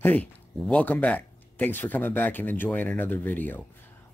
Hey, welcome back. Thanks for coming back and enjoying another video.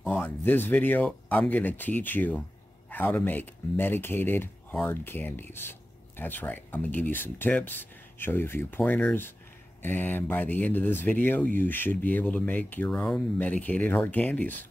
On this video, I'm going to teach you how to make medicated hard candies. That's right. I'm going to give you some tips, show you a few pointers, and by the end of this video, you should be able to make your own medicated hard candies.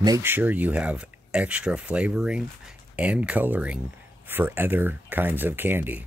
Make sure you have extra flavoring and coloring for other kinds of candy.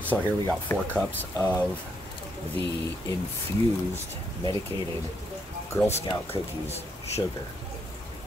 So here we got four cups of the infused medicated Girl Scout cookies sugar.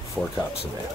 Four cups of it.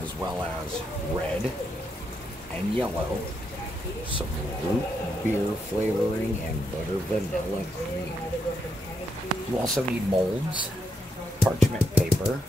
As well as red and yellow. Some root beer flavoring and butter vanilla cream. You also need molds, parchment paper,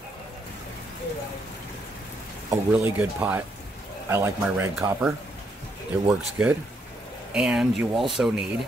a really good pot. I like my red copper. It works good. And you also need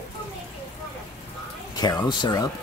Karo syrup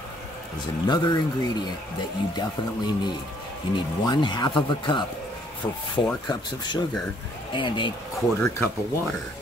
is another ingredient that you definitely need. You need one half of a cup for four cups of sugar and a quarter cup of water.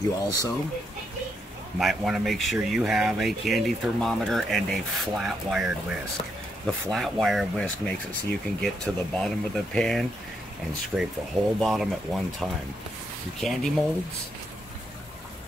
You also might want to make sure you have a candy thermometer and a flat wired whisk. The flat wired whisk makes it so you can get to the bottom of the pan and scrape the whole bottom at one time. Your candy molds,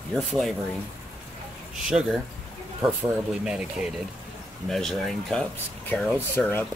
your flavoring, sugar, preferably medicated, measuring cups, Karo syrup,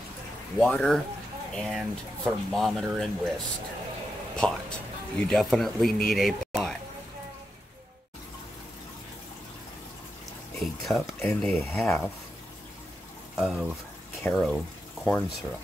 water, and thermometer and whisk. Pot. You definitely need a pot. A cup and a half of Karo corn syrup.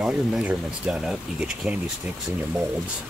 All your measurements done up, you get your candy sticks and your molds.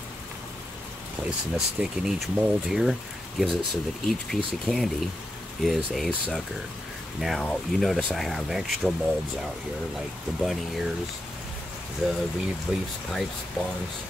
Placing a stick in each mold here gives it so that each piece of candy is a sucker. Now, you notice I have extra molds out here, like the bunny ears, the weave leaves, pipes, bongs.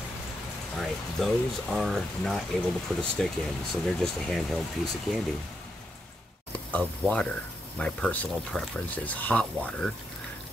Alright, those are not able to put a stick in, so they're just a handheld piece of candy. Of water. My personal preference is hot water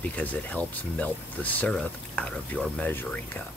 because it helps melt the syrup out of your measuring cup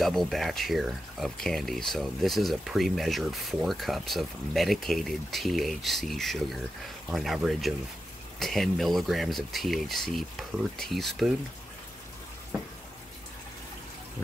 double batch here of candy. So this is a pre-measured four cups of medicated THC sugar on average of 10 milligrams of THC per teaspoon.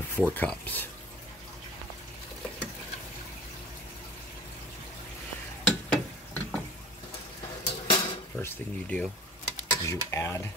Four cups. First thing you do is you add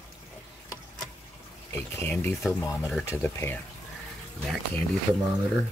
a candy thermometer to the pan that candy thermometer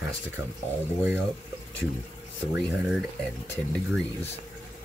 has to come all the way up to 310 degrees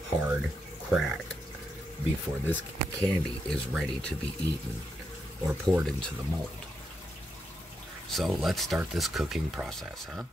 hard crack before this candy is ready to be eaten or poured into the mold. So let's start this cooking process, huh?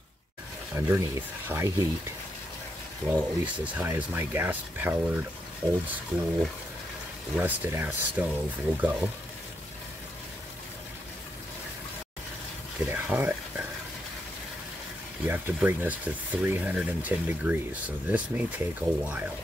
Underneath high heat, well at least as high as my gas powered old school rusted ass stove will go. Get it hot. You have to bring this to 310 degrees, so this may take a while.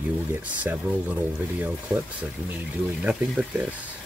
You will get several little video clips of me doing nothing but this.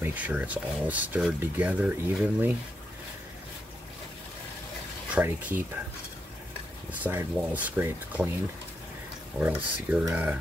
Make sure it's all stirred together evenly. Try to keep the side walls scraped clean, or else your uh,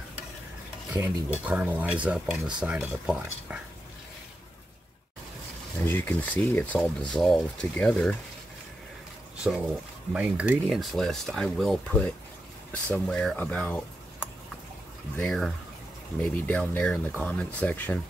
candy will caramelize up on the side of the pot. As you can see, it's all dissolved together. So my ingredients list, I will put somewhere about there, maybe down there in the comment section.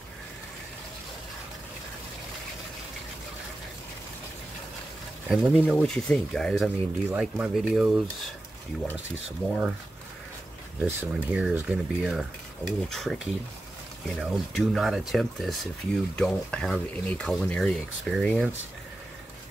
And let me know what you think, guys. I mean, do you like my videos? Do you want to see some more? This one here is going to be a, a little tricky. You know, do not attempt this if you don't have any culinary experience.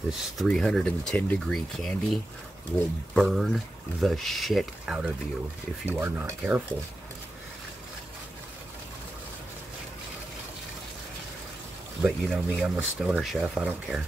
This 310 degree candy will burn the shit out of you if you are not careful. But you know me, I'm a stoner chef, I don't care.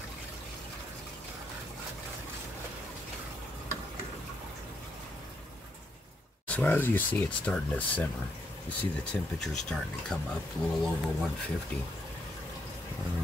So as you see, it's starting to simmer. You see the temperature starting to come up a little over 150, uh,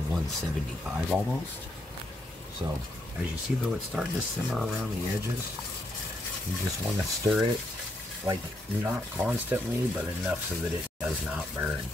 175 almost. So As you see though, it's starting to simmer around the edges. You just want to stir it, like not constantly, but enough so that it does not burn.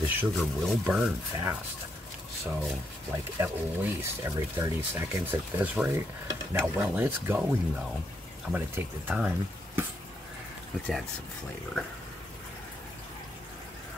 The sugar will burn fast. So like at least every 30 seconds at this rate. Now while it's going though, I'm gonna take the time. Let's add some flavor.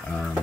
Um,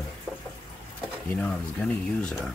you know, I was gonna use a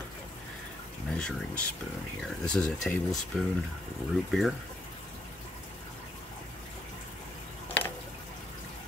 measuring spoon here. This is a tablespoon root beer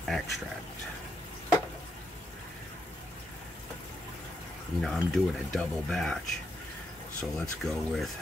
extract. You know, I'm doing a double batch. So let's go with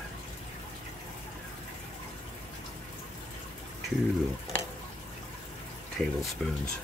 two tablespoons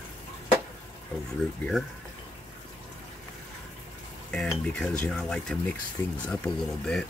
of root beer. And because, you know, I like to mix things up a little bit,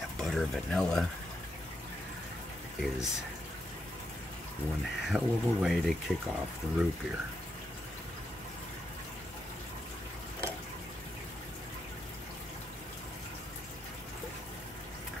that butter vanilla is one hell of a way to kick off the root beer.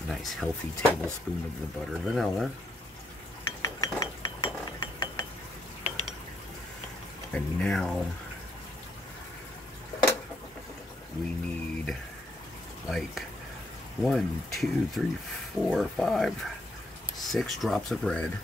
A nice healthy tablespoon of the butter vanilla. And now we need like one, two, three, four, five, six drops of red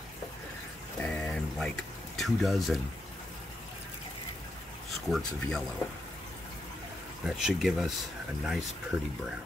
and like two dozen squirts of yellow. That should give us a nice pretty brown.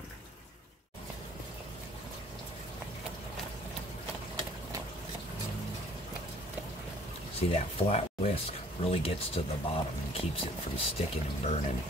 See that flat whisk really gets to the bottom and keeps it from sticking and burning.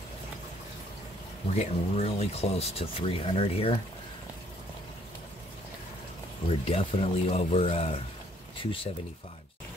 We're getting really close to 300 here. We're definitely over uh, 275.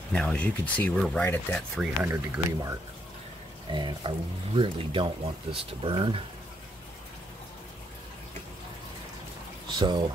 Now, as you can see, we're right at that 300 degree mark. And I really don't want this to burn. So,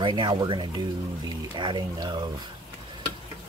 right now we're going to do the adding of...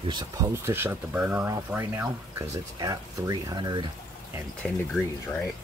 You're supposed to shut the burner off right now because it's at 310 degrees, right?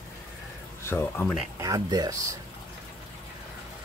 So, I'm going to add this.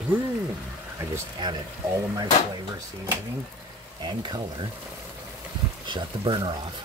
Boom! I just added all of my flavor seasoning and color. Shut the burner off.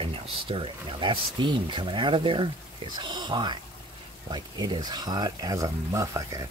And now stir it. Now that steam coming out of there is hot. Like it is hot as a motherfucker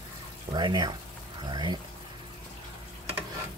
right now. Alright.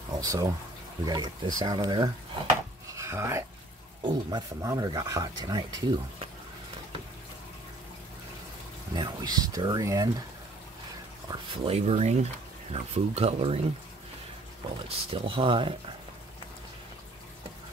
Also, we gotta get this out of there. Hot. Oh, my thermometer got hot tonight too. Now we stir in our flavoring and our food coloring while it's still hot.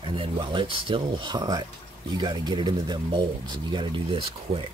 And then while it's still hot, you got to get it into the molds and you got to do this quick.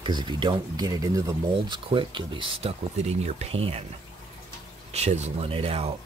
Because if you don't get it into the molds quick, you'll be stuck with it in your pan, chiseling it out.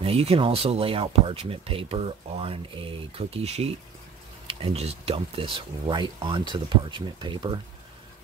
Now you can also lay out parchment paper on a cookie sheet and just dump this right onto the parchment paper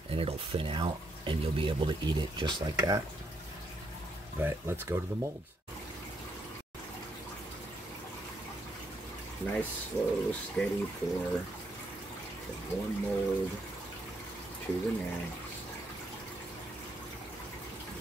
and it'll thin out and you'll be able to eat it just like that. But let's go to the molds. nice, slow, steady pour from one mold to the next.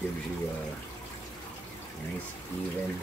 Gives you a nice, even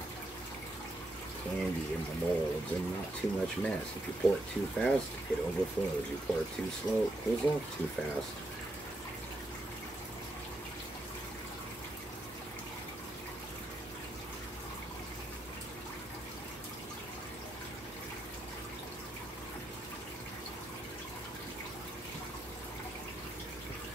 candy in the molds and not too much mess. If you pour it too fast, it overflows. You pour it too slow, it cools off too fast.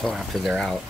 So after they're out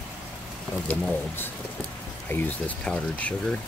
of the molds, I use this powdered sugar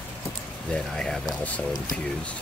that I have also infused.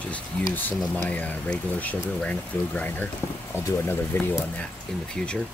Just use some of my uh, regular sugar, ran it through a grinder. I'll do another video on that in the future,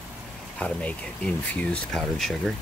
how to make infused powdered sugar.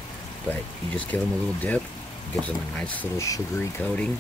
But you just give them a little dip, gives them a nice little sugary coating.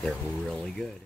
They're really good.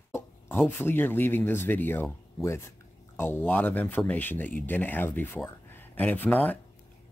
Hopefully you're leaving this video with a lot of information that you didn't have before. And if not,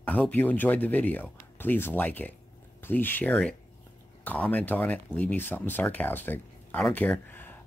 I hope you enjoyed the video. Please like it. Please share it. Comment on it. Leave me something sarcastic. I don't care.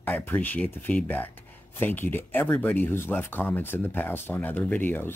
I appreciate the feedback. Thank you to everybody who's left comments in the past on other videos.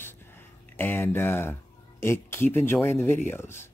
And uh, it, keep enjoying the videos.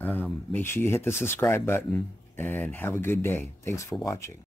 Um, make sure you hit the subscribe button and have a good day. Thanks for watching.